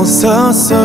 כל ששון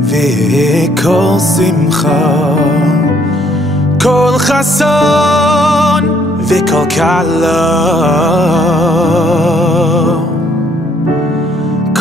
וכל שמחה כל חסון וכל קלה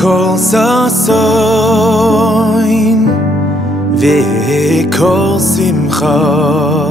כל ששון וכל שמחה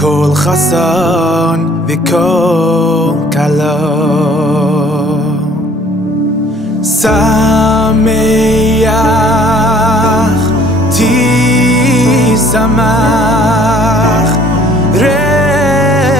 כל חסון וכל קלה Sameach Tisamach Reim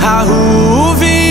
Ahuvim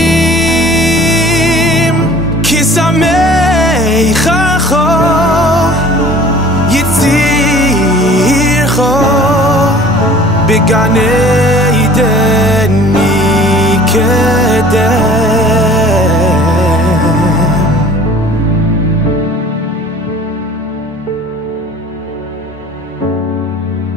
Kisameich Acho Yitzircho Beganei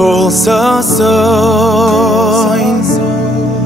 כל ששון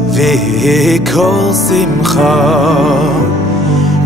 וכל שמחה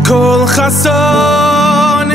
כל חסון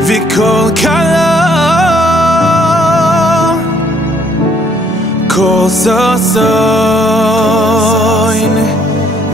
וכל קלה כל ששון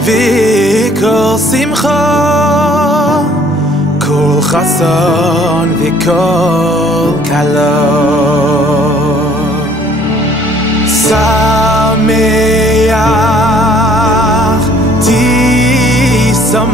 וכל שמחה כל חסון וכל קלה תשמח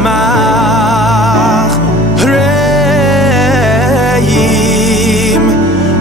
רעים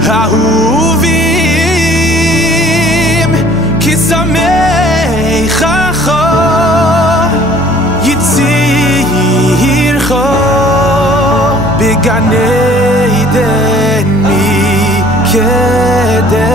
אהובים כי שמחך יצירך בגן עדן מקדם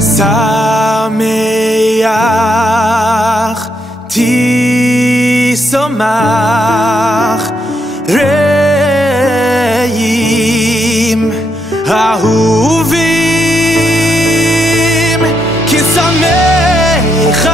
שמח תשמח רעים אהובים כי שמחך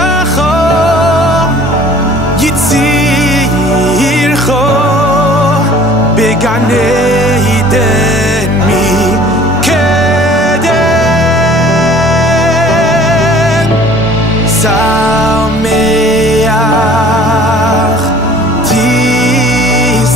יצירך בגן עדן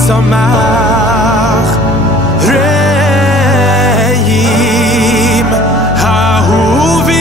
תשמח רעים אהובים.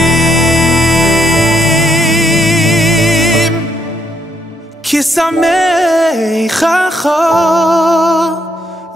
כי שמחך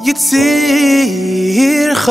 יצירך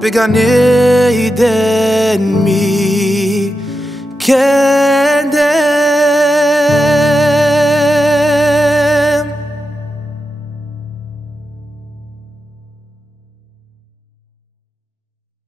בגן עדן מקדם